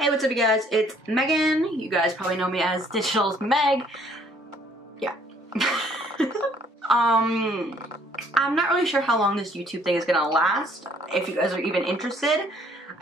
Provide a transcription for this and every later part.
Hey, what's up you guys? It's Megan. You guys probably know me as Digital's Meg. Yeah. um, I'm not really sure how long this YouTube thing is gonna last, if you guys are even interested.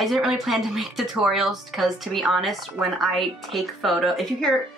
I didn't really plan to make tutorials because to be honest, when I take photo, if you hear,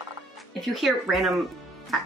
if you hear random,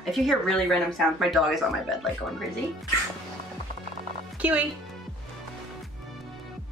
if you hear really random sounds, my dog is on my bed like going crazy. Kiwi.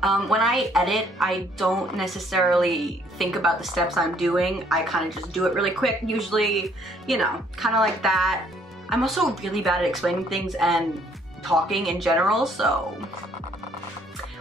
Um, when I edit, I don't necessarily think about the steps I'm doing. I kind of just do it really quick, usually, you know, kind of like that. I'm also really bad at explaining things and talking in general, so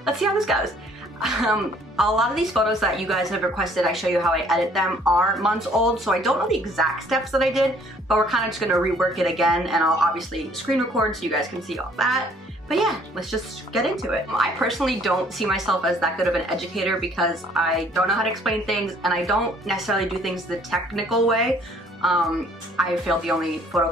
let's see how this goes. Um, a lot of these photos that you guys have requested I show you how I edit them are months old, so I don't know the exact steps that I did, but we're kind of just gonna rework it again, and I'll obviously screen record so you guys can see all that. But yeah, let's just get into it. I personally don't see myself as that good of an educator because I don't know how to explain things and I don't necessarily do things the technical way. Um, I failed the only photo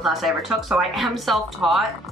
class I ever took, so I am self-taught.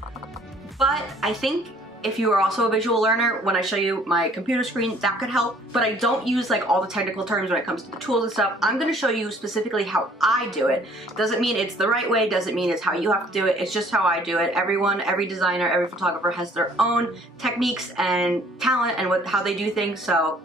But I think if you are also a visual learner, when I show you my computer screen, that could help. But I don't use like all the technical terms when it comes to the tools and stuff. I'm gonna show you specifically how I do it. Doesn't mean it's the right way, doesn't mean it's how you have to do it. It's just how I do it. Everyone, every designer, every photographer has their own techniques and talent and what how they do things, so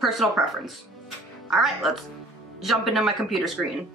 personal preference. All right, let's jump into my computer screen.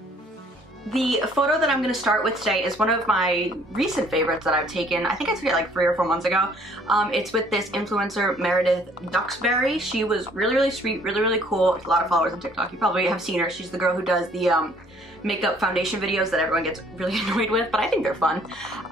The photo that I'm going to start with today is one of my recent favorites that I've taken. I think I took it like three or four months ago. Um, it's with this influencer, Meredith Duxbury. She was really, really sweet, really, really cool. A lot of followers on TikTok. You probably have seen her. She's the girl who does the um, makeup foundation videos that everyone gets really annoyed with, but I think they're fun.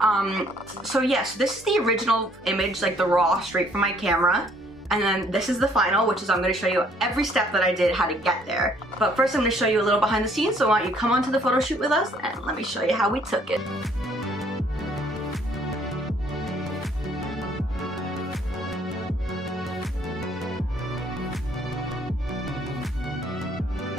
Um, so yes, this is the original image, like the raw, straight from my camera. And then this is the final, which is I'm gonna show you every step that I did, how to get there. But first I'm gonna show you a little behind the scenes, so why don't you come onto the photo shoot with us and let me show you how we took it.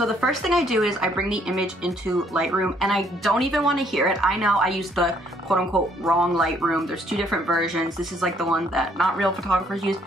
So the first thing I do is I bring the image into Lightroom and I don't even want to hear it. I know I use the quote unquote wrong Lightroom. There's two different versions. This is like the one that not real photographers use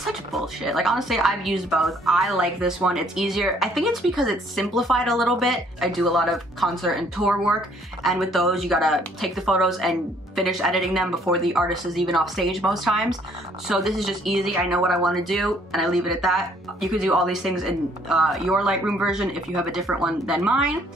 such bullshit. Like honestly, I've used both. I like this one. It's easier. I think it's because it's simplified a little bit. I do a lot of concert and tour work and with those you gotta take the photos and finish editing them before the artist is even off stage most times. So this is just easy. I know what I want to do and I leave it at that. You could do all these things in uh, your Lightroom version if you have a different one than mine.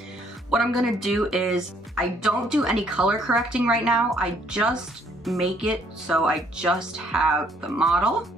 What I'm gonna do is I don't do any color correcting right now. I just make it so I just have the model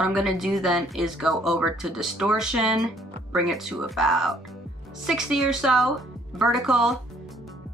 what I'm gonna do then is go over to distortion, bring it to about 60 or so, vertical,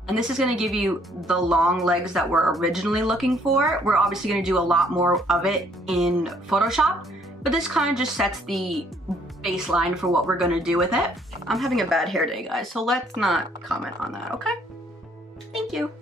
and this is gonna give you the long legs that we're originally looking for. We're obviously gonna do a lot more of it in Photoshop, but this kind of just sets the baseline for what we're gonna do with it. I'm having a bad hair day, guys, so let's not comment on that, okay? Thank you.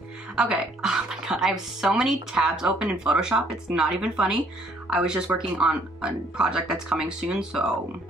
Okay, oh my god, I have so many tabs open in Photoshop, it's not even funny. I was just working on a project that's coming soon, so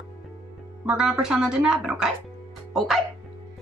we're gonna pretend that didn't happen, okay? Okay.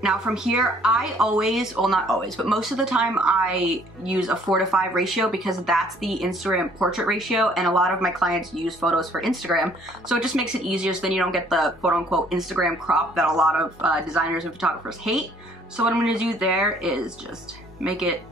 Now from here, I always, well not always, but most of the time I use a four to five ratio because that's the Instagram portrait ratio and a lot of my clients use photos for Instagram. So it just makes it easier so then you don't get the quote unquote Instagram crop that a lot of uh, designers and photographers hate. So what I'm gonna do there is just make it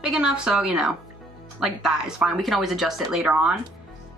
big enough so, you know, like that is fine. We can always adjust it later on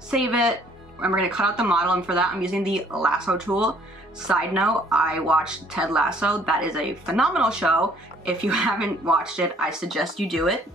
save it, and we're gonna cut out the model, and for that I'm using the lasso tool. Side note, I watched Ted Lasso. That is a phenomenal show. If you haven't watched it, I suggest you do it.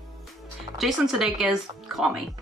Jason Sudeikis, call me.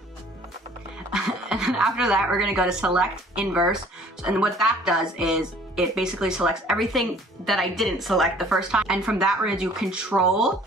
and then after that, we're gonna go to select inverse. And what that does is it basically selects everything that I didn't select the first time. And from that, we're gonna do control,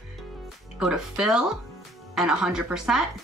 go to fill, and 100%.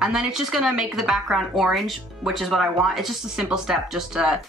And then it's just gonna make the background orange, which is what I want. It's just a simple step just to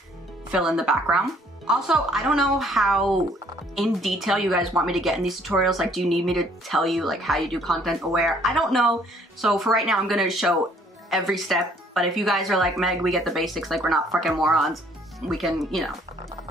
fill in the background. Also, I don't know how in detail you guys want me to get in these tutorials. Like, do you need me to tell you like how you do content aware? I don't know. So for right now, I'm gonna show every step But if you guys are like, Meg, we get the basics, like we're not fucking morons, we can, you know,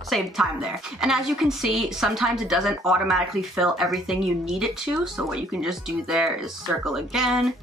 save time there. And as you can see, sometimes it doesn't automatically fill everything you need it to. So what you can just do there is circle again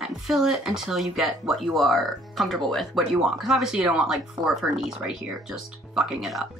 and fill it until you get what you are comfortable with, what you want. Because obviously you don't want like four of her knees right here, just fucking it up.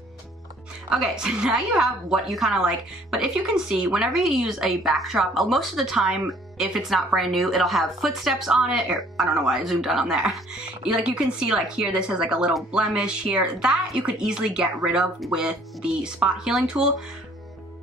Okay, so now you have what you kind of like, but if you can see, whenever you use a backdrop, uh, most of the time, if it's not brand new, it'll have footsteps on it, or I don't know why I zoomed in on there. You, like you can see like here, this has like a little blemish here. That you could easily get rid of with the spot healing tool,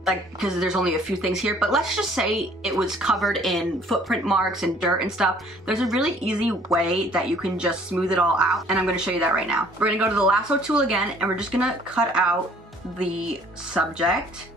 like because there's only a few things here but let's just say it was covered in footprint marks and dirt and stuff there's a really easy way that you can just smooth it all out and I'm gonna show you that right now we're gonna go to the lasso tool again and we're just gonna cut out the subject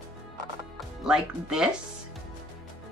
like this.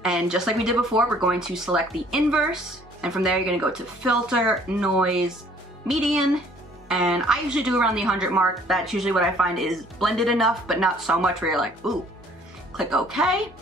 And just like we did before, we're going to select the inverse. And from there, you're gonna go to filter, noise, median. And I usually do around the 100 mark. That's usually what I find is blended enough, but not so much where you're like, ooh. Click okay.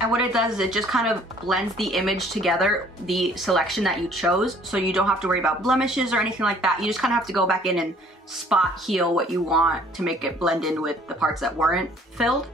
And what it does is it just kind of blends the image together, the selection that you chose, so you don't have to worry about blemishes or anything like that. You just kind of have to go back in and spot heal what you want to make it blend in with the parts that weren't filled.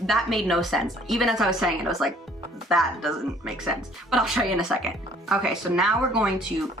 That made no sense. Even as I was saying it, I was like, that doesn't make sense. But I'll show you in a second. Okay, so now we're going to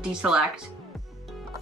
deselect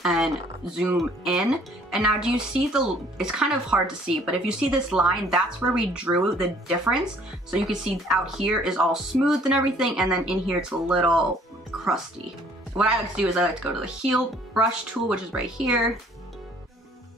and zoom in. And now do you see the, it's kind of hard to see, but if you see this line, that's where we drew the difference. So you can see out here is all smooth and everything, and then in here it's a little crusty. What I like to do is I like to go to the heal brush tool, which is right here,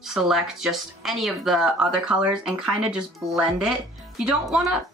select just any of the other colors and kind of just blend it. You don't wanna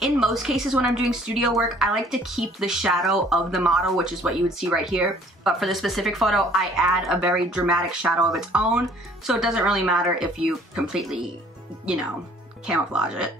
in most cases when I'm doing studio work, I like to keep the shadow of the model, which is what you would see right here. But for this specific photo, I add a very dramatic shadow of its own. So it doesn't really matter if you completely, you know, camouflage it.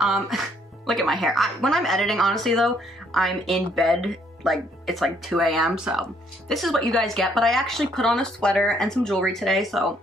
Um, look at my hair. I, when I'm editing, honestly though, I'm in bed like it's like 2 a.m. So this is what you guys get, but I actually put on a sweater and some jewelry today. So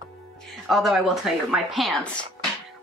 although I will tell you my pants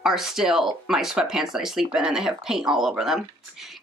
are still my sweatpants that I sleep in and they have paint all over them.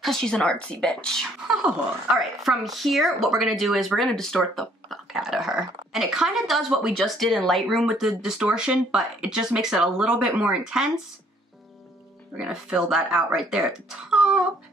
Cause she's an artsy bitch. Oh. All right, from here, what we're gonna do is we're gonna distort the fuck out of her. And it kind of does what we just did in Lightroom with the distortion, but it just makes it a little bit more intense. We're gonna fill that out right there at the top.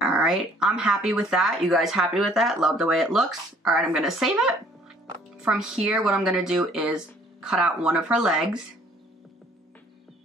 All right, I'm happy with that. You guys happy with that? Love the way it looks. All right, I'm gonna save it. From here, what I'm gonna do is cut out one of her legs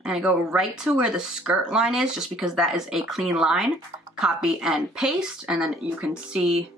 and I go right to where the skirt line is just because that is a clean line. Copy and paste, and then you can see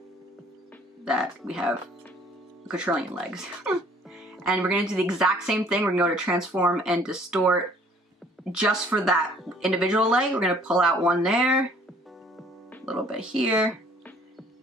that we have quadrillion legs. and we're gonna do the exact same thing. We're gonna go to transform and distort just for that individual leg. We're gonna pull out one there, a little bit here,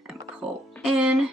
and pull in.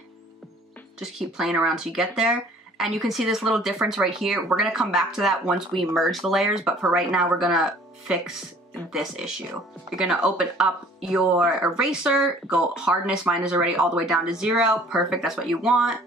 Just keep playing around till you get there. And you can see this little difference right here. We're gonna come back to that once we merge the layers, but for right now, we're gonna fix this issue. You're gonna open up your eraser, go hardness, mine is already all the way down to zero. Perfect, that's what you want.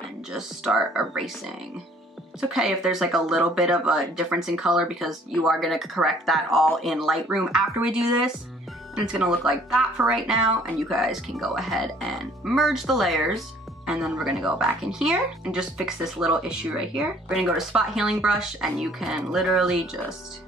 And just start erasing. It's okay if there's like a little bit of a difference in color because you are gonna correct that all in Lightroom after we do this. And it's gonna look like that for right now. And you guys can go ahead and merge the layers. And then we're gonna go back in here and just fix this little issue right here. We're gonna go to spot healing brush and you can literally just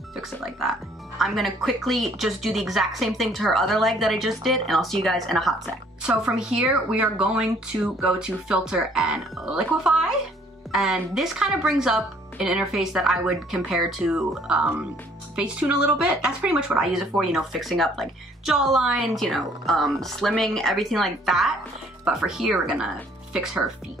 fix it like that. I'm gonna quickly just do the exact same thing to her other leg that I just did and I'll see you guys in a hot sec. So from here, we are going to go to filter and liquify. And this kind of brings up an interface that I would compare to um, Facetune a little bit. That's pretty much what I use it for, you know, fixing up like jaw lines, you know, um, slimming, everything like that. But for here, we're gonna fix her feet.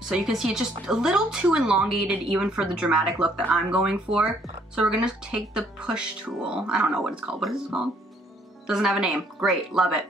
So you can see it's just a little too elongated even for the dramatic look that I'm going for. So we're gonna take the push tool. I don't know what it's called. What is it called? Doesn't have a name. Great, love it.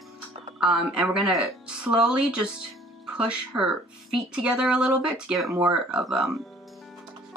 Um, and we're gonna slowly just push her feet together a little bit to give it more of um,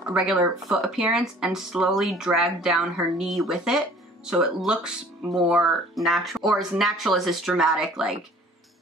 regular foot appearance and slowly drag down her knee with it so it looks more natural or as natural as this dramatic like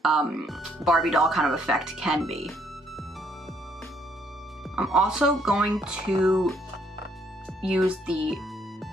um, Barbie doll kind of effect can be. I'm also going to use the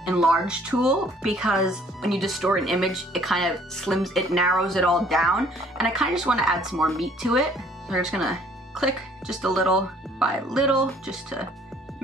enlarge tool because when you distort an image, it kind of slims, it narrows it all down. And I kind of just want to add some more meat to it. So we're just gonna click just a little by little just to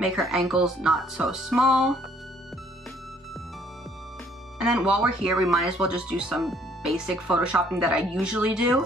make her ankles not so small. And then while we're here, we might as well just do some basic photoshopping that I usually do.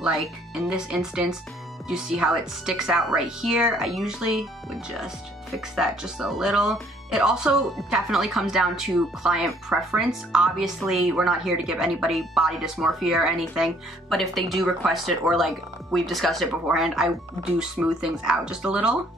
Like in this instance, you see how it sticks out right here. I usually would just fix that just a little. It also definitely comes down to client preference. Obviously, we're not here to give anybody body dysmorphia or anything, but if they do request it or like we've discussed it beforehand, I do smooth things out just a little.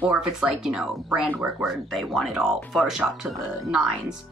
Or if it's like, you know, brand work where they want it all photoshopped to the nines.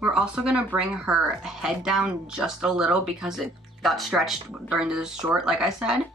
We're also gonna bring her head down just a little because it got stretched during the short, like I said.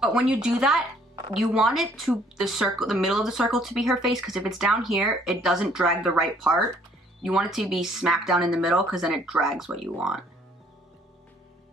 But when you do that, you want it to the circle, the middle of the circle to be her face because if it's down here, it doesn't drag the right part. You want it to be smack down in the middle because then it drags what you want.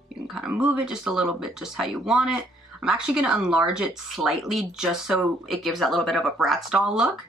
You can kind of move it just a little bit, just how you want it. I'm actually gonna enlarge it slightly just so it gives that little bit of a Bratz doll look,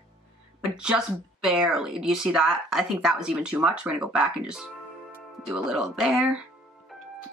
but just barely. Do you see that? I think that was even too much. We're gonna go back and just do a little there.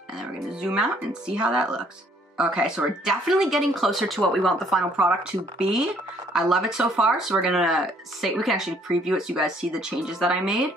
And then we're gonna zoom out and see how that looks. Okay, so we're definitely getting closer to what we want the final product to be. I love it so far, so we're gonna say, we can actually preview it so you guys see the changes that I made.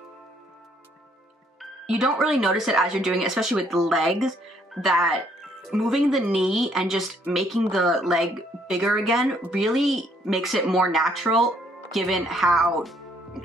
You don't really notice it as you're doing it, especially with the legs, that moving the knee and just making the leg bigger again really makes it more natural given how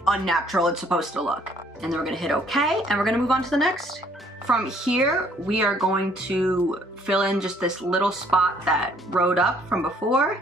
unnatural it's supposed to look. And then we're gonna hit okay, and we're gonna move on to the next. From here, we are going to fill in just this little spot that rode up from before.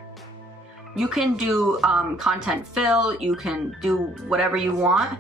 You can do um, content fill, you can do whatever you want.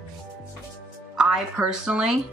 I personally,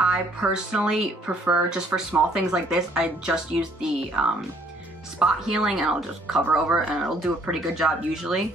I personally prefer just for small things like this, I just use the um, spot healing and I'll just cover over and it'll do a pretty good job usually.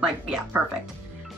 Like, yeah, perfect.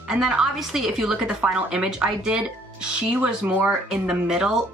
And then obviously if you look at the final image I did, she was more in the middle.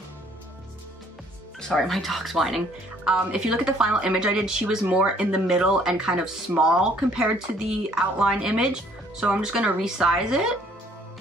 Sorry, my dog's whining. Um, if you look at the final image I did, she was more in the middle and kind of small compared to the outline image. So I'm just gonna resize it,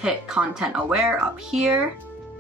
hit content aware up here,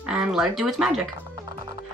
and let it do its magic.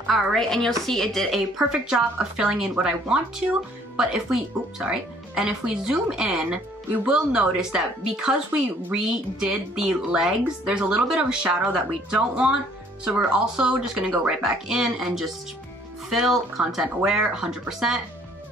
All right, and you'll see it did a perfect job of filling in what I want to, but if we, oops, sorry, and if we zoom in, we will notice that because we redid the legs, there's a little bit of a shadow that we don't want. So we're also just gonna go right back in and just fill content aware 100%.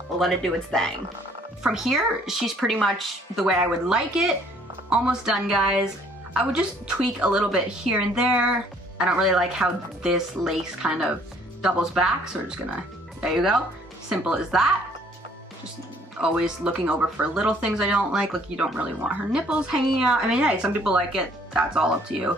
We'll let it do its thing. From here, she's pretty much the way I would like it. Almost done, guys. I would just tweak a little bit here and there. I don't really like how this lace kind of doubles back, so we're just gonna, there you go. Simple as that. Just always looking over for little things I don't like, like you don't really want her nipples hanging out. I mean, hey, some people like it, that's all up to you.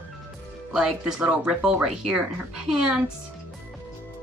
Like this little ripple right here in her pants.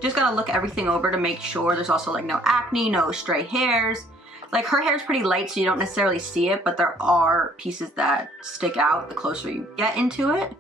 Just gotta look everything over to make sure there's also like no acne, no stray hairs. Like her hair is pretty light so you don't necessarily see it, but there are pieces that stick out the closer you get into it.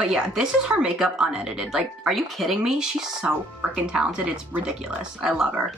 But yeah, this is her makeup unedited. Like, are you kidding me? She's so freaking talented. It's ridiculous. I love her.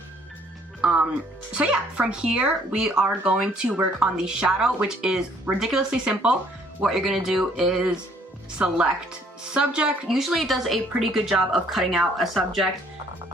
Um, so yeah, from here, we are going to work on the shadow, which is ridiculously simple. What you're gonna do is select subject. Usually it does a pretty good job of cutting out a subject.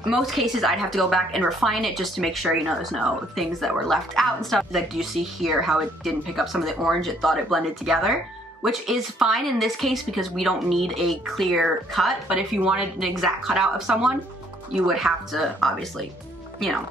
Most cases I'd have to go back and refine it just to make sure, you know, there's no things that were left out and stuff. Like, do you see here how it didn't pick up some of the orange? It thought it blended together which is fine in this case because we don't need a clear cut, but if you wanted an exact cutout of someone, you would have to obviously, you know,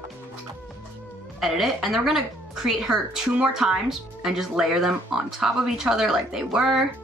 edit it. And then we're gonna create her two more times and just layer them on top of each other like they were.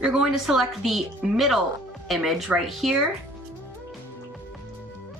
You're going to select the middle image right here.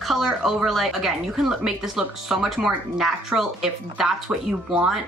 Color overlay. Again, you can make this look so much more natural if that's what you want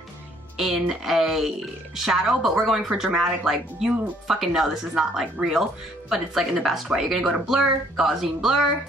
in a shadow, but we're going for dramatic, like you fucking know this is not like real, but it's like in the best way. You're gonna go to blur, Gaussian blur.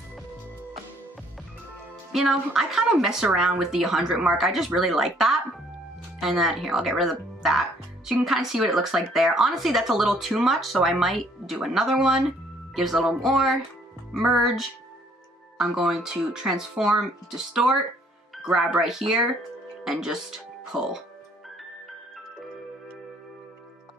You know, I kind of mess around with the 100 mark. I just really like that. And then here, I'll get rid of that. So you can kind of see what it looks like there. Honestly, that's a little too much, so I might do another one. Gives a little more. Merge. I'm going to transform, distort, grab right here and just pull.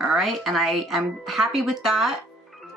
All right, and I am happy with that.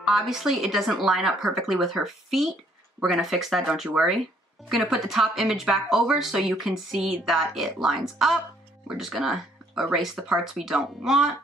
Obviously, it doesn't line up perfectly with her feet. We're gonna fix that, don't you worry. I'm gonna put the top image back over so you can see that it lines up. We're just gonna erase the parts we don't want.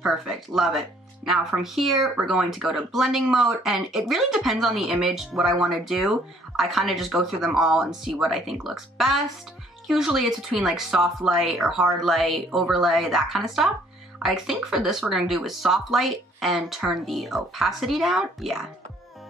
Perfect, love it. Now from here, we're going to go to blending mode and it really depends on the image, what I wanna do. I kind of just go through them all and see what I think looks best. Usually it's between like soft light or hard light, overlay, that kind of stuff. I think for this we're gonna do with soft light and turn the opacity down. Yeah,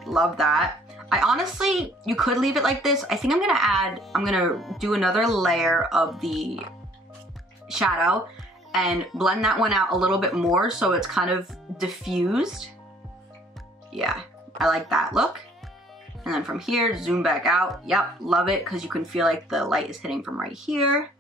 love that. I honestly, you could leave it like this. I think I'm gonna add, I'm gonna do another layer of the shadow and blend that one out a little bit more so it's kind of diffused. Yeah, I like that look. And then from here, zoom back out. Yep, love it because you can feel like the light is hitting from right here.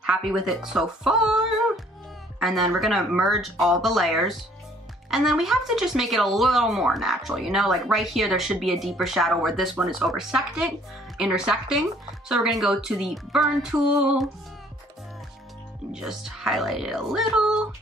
Happy with it so far. And then we're gonna merge all the layers. And then we have to just make it a little more natural, you know? Like right here, there should be a deeper shadow where this one is intersecting, intersecting. So we're gonna go to the burn tool and just highlight it a little.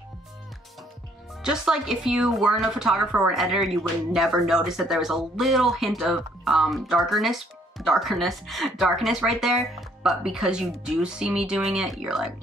Just like if you weren't a photographer or an editor, you would never notice that there was a little hint of um, darkness, darkness, darkness right there. But because you do see me doing it, you're like,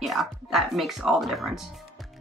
yeah, that makes all the difference.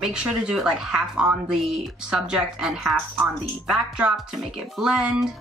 Make sure to do it like half on the subject and half on the backdrop to make it blend.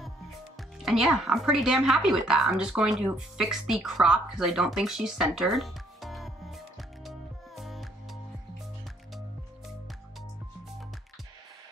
And yeah, I'm pretty damn happy with that. I'm just going to fix the crop because I don't think she's centered.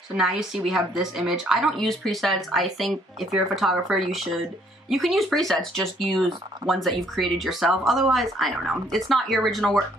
So now you see we have this image. I don't use presets. I think if you're a photographer, you should, you can use presets, just use ones that you've created yourself. Otherwise, I don't know. It's not your original work.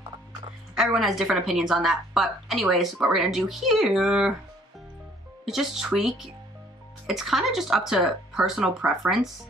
Everyone has different opinions on that. But anyways, what we're gonna do here is just tweak. It's kind of just up to personal preference.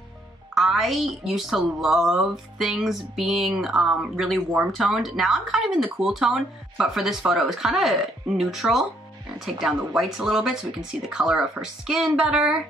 I used to love things being um, really warm toned. Now I'm kind of in the cool tone, but for this photo it was kind of neutral. I'm gonna take down the whites a little bit so we can see the color of her skin better.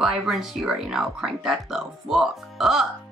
Vibrance, you already know, crank that the fuck up.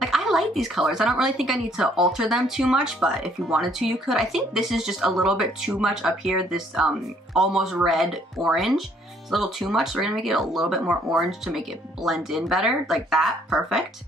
Like, I like these colors. I don't really think I need to alter them too much, but if you wanted to, you could. I think this is just a little bit too much up here, this um, almost red orange. It's a little too much, so we're gonna make it a little bit more orange to make it blend in better, like that, perfect.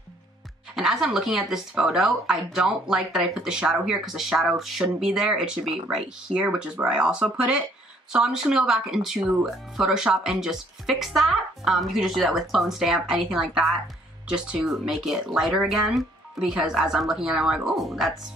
And as I'm looking at this photo, I don't like that I put the shadow here because the shadow shouldn't be there. It should be right here, which is where I also put it. So I'm just gonna go back into Photoshop and just fix that. Um, you can just do that with clone stamp, anything like that, just to make it lighter again. Because as I'm looking at it, I'm like, oh, that's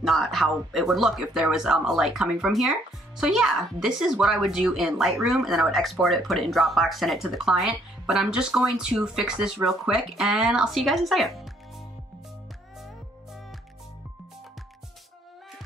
not how it would look if there was um, a light coming from here. So yeah, this is what I would do in Lightroom and then I would export it, put it in Dropbox, send it to the client. But I'm just going to fix this real quick and I'll see you guys in a second.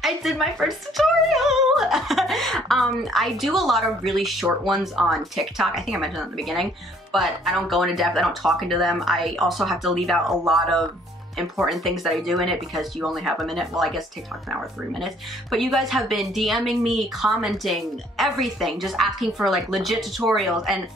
I did my first tutorial. um, I do a lot of really short ones on TikTok. I think I mentioned that in the beginning, but I don't go into depth. I don't talk into them. I also have to leave out a lot of important things that I do in it because you only have a minute. Well, I guess TikTok's an hour, three minutes. But you guys have been DMing me, commenting, everything, just asking for like legit tutorials. And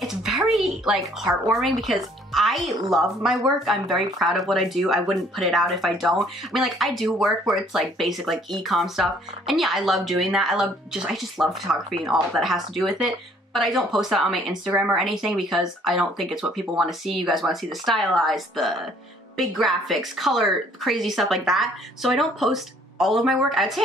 it's very like heartwarming because I love my work. I'm very proud of what I do. I wouldn't put it out if I don't. I mean, like I do work where it's like basic like e-com stuff. And yeah, I love doing that. I love just, I just love photography and all that has to do with it. But I don't post that on my Instagram or anything because I don't think it's what people want to see. You guys want to see the stylized, the big graphics, color, crazy stuff like that. So I don't post all of my work. I'd say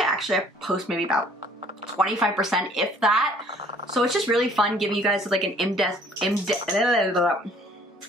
actually I post maybe about 25% if that. So it's just really fun giving you guys like an in-depth, in-depth,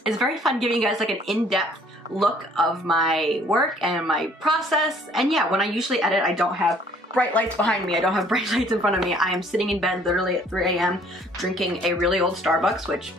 it's very fun giving you guys like an in-depth look of my work and my process. And yeah, when I usually edit, I don't have bright lights behind me. I don't have bright lights in front of me. I am sitting in bed literally at 3 a.m. drinking a really old Starbucks, which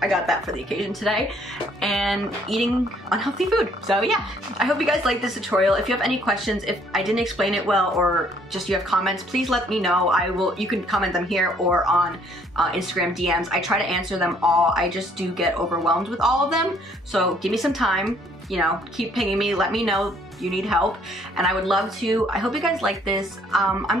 I got that for the occasion today, and eating unhealthy food. So yeah, I hope you guys like this tutorial. If you have any questions, if I didn't explain it well or just you have comments, please let me know. I will, you can comment them here or on uh, Instagram DMs. I try to answer them all. I just do get overwhelmed with all of them. So give me some time, you know, keep pinging me, let me know you need help and I would love to I hope you guys like this um, I'm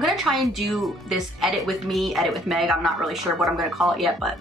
gonna try and do this edit with me edit with Meg I'm not really sure what I'm gonna call it yet but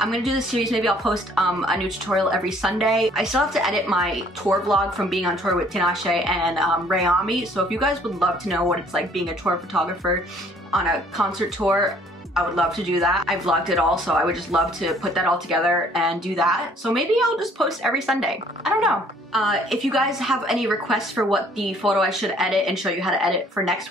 I'm gonna do this series, maybe I'll post um, a new tutorial every Sunday. I still have to edit my tour vlog from being on tour with Tinashe and um, Rayami, so if you guys would love to know what it's like being a tour photographer on a concert tour, I would love to do that. I vlogged it all, so I would just love to put that all together and do that. So maybe I'll just post every Sunday. I don't know. Uh, if you guys have any requests for what the photo I should edit and show you how to edit for next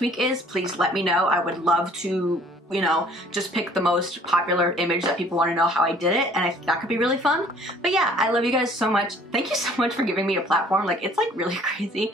week is, please let me know. I would love to you know, just pick the most popular image that people want to know how I did it, and I that could be really fun. But yeah, I love you guys so much. Thank you so much for giving me a platform. Like, it's like really crazy.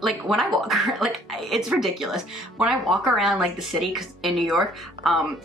Like, when I walk like, it's ridiculous. When I walk around, like, the city, cause in New York, um,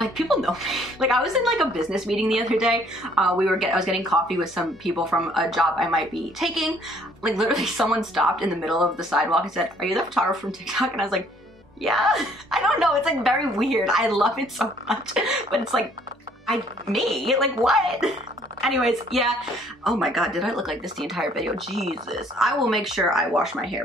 like people know me. Like I was in like a business meeting the other day. Uh, we were get I was getting coffee with some people from a job I might be taking. Like literally someone stopped in the middle of the sidewalk and said, are you the photographer from TikTok? And I was like, yeah, I don't know. It's like very weird. I love it so much, but it's like, I me like what? Anyways, yeah. Oh my god, did I look like this the entire video? Jesus. I will make sure I wash my hair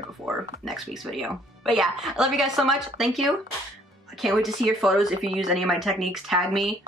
before next week's video. But yeah, I love you guys so much. Thank you. I can't wait to see your photos. If you use any of my techniques, tag me.